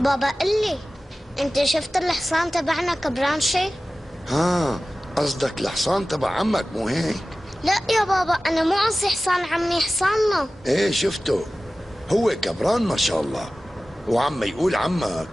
بابا قلي انت شفت الحصان تبعنا كبران شي؟ ها قصدك الحصان تبع عمك مو هيك؟ لا يا بابا أنا مو قصدي حصان عمي حصاننا. إيه شفته. هو كبران ما شاء الله. وعم يقول عمك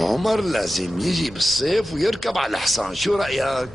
عمر لازم يجي بالصيف ويركب على الحصان. شو رأيك؟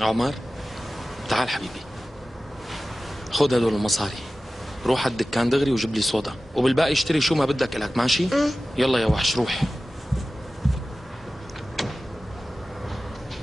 عمر تعال حبيبي خذ هدول المصاري. روح على الدكان دغري وجيب لي صودا وبالباقي اشتري شو ما بدك لك ماشي؟ يلا يا وحش روح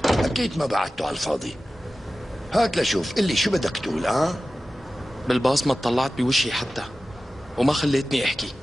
أكيد ما بعدته على الفاضي هات لشوف قل لي شو بدك تقول ها؟ بالباص ما اطلعت بوشي حتى وما خليتني أحكي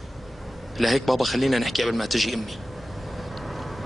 لهيك بابا خلينا نحكي قبل ما تجي أمي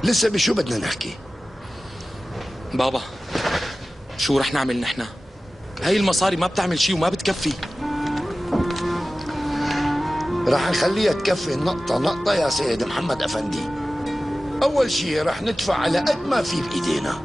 لسه بشو بدنا نحكي؟ بابا شو رح نعمل نحن؟ هاي المصاري ما بتعمل شي وما بتكفي رح نخليها تكفي نقطة نقطة يا سيد محمد أفندي. أول شيء رح ندفع على قد ما في بإيدينا.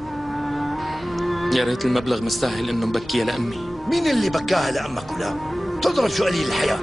يا ريت المبلغ مستاهل إنه مبكيها لأمي. مين اللي بكاها لأمك ولا؟ تضرب شو قليل الحياة.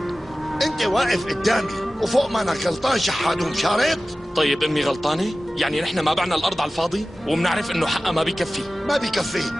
أنت واقف قدامي وفوق ما أنا غلطان شحاد ومشارط. طيب أمي غلطانة؟ يعني نحن ما بعنا الأرض على الفاضي وبنعرف إنه حقها ما بيكفي. ما بيكفي.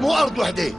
مو أرض وحدة.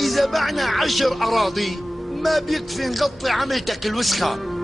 إذا بعنا عشر أراضي ما بيكفي نغطي عملتك الوسخة.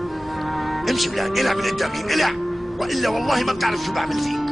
امشي ولا العب من قدامي العب. وإلا والله ما بتعرف شو بعمل فيك.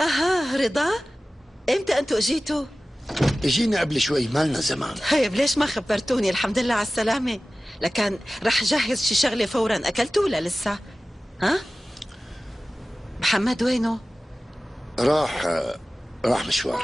أها رضا؟ إمتى أنتوا أجيتوا؟ إجينا قبل شوي مالنا زمان. طيب ليش ما خبرتوني؟ الحمد لله على السلامة. لكن رح جهز شي شغلة فورا. اكلتوا ولا لسه؟ ها؟ محمد وينه؟ راح راح مشوار.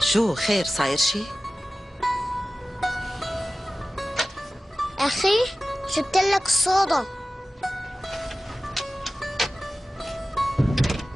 شو خير صاير شي؟ أخي جبت لك صودا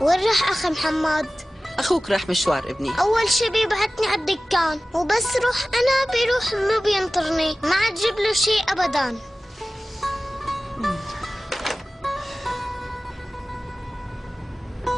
وين راح أخي محمد؟ أخوك راح مشوار ابني. أول شي بيبعتني على الدكان وبس روح أنا بيروح ما بينطرني ما عاد جيب له شي ابدا.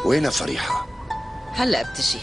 وين فريحة هلا بتجي.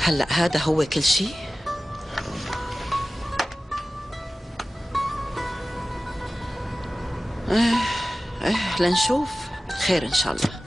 هلا هذا هو كل شيء إيه إيه لنشوف. خير إن شاء الله.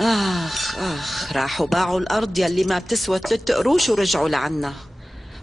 آخ آخ راحوا باعوا الأرض يلي ما بتسوى ثلاث قروش ورجعوا لعنا.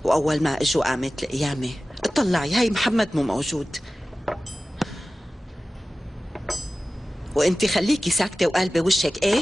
وأول ما إجوا قامت القيامة. اطلعي هاي محمد مو موجود. وإنت خليكي ساكتة وقلبي وشك إيه؟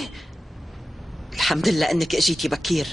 الحمد لله إنك إجيتي بكير.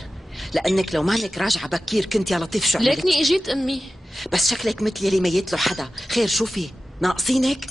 لأنك لو مانك راجعة بكير كنت يا لطيف شو عملت؟ ليكني إجيت أمي. بس شكلك مثل يلي ميت له حدا. خير شوفي ناقصينك؟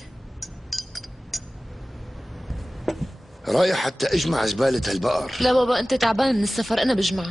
رايح حتى اجمع زبالة هالبقر. لا بابا انت تعبان من السفر أنا بجمع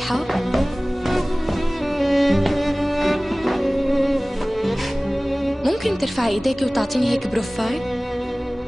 فريحة ممكن ترفعي إيديكي وتعطيني هيك profile؟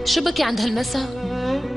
شو بكي عند هالمسا؟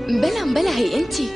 مبلا مبلا هي أنتي.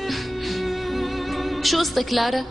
شو قصتك لارا؟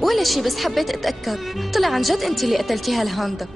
ولا شي بس حبيت أتأكد. طلع عن جد أنتي اللي قتلتي هالهاندا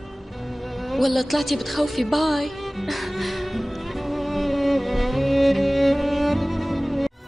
ولا طلعتي بتخوفي باي.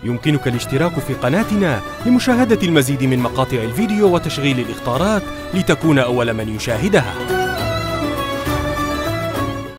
يمكنك الاشتراك في قناتنا لمشاهدة المزيد من مقاطع الفيديو وتشغيل الإخطارات لتكون أول من يشاهدها.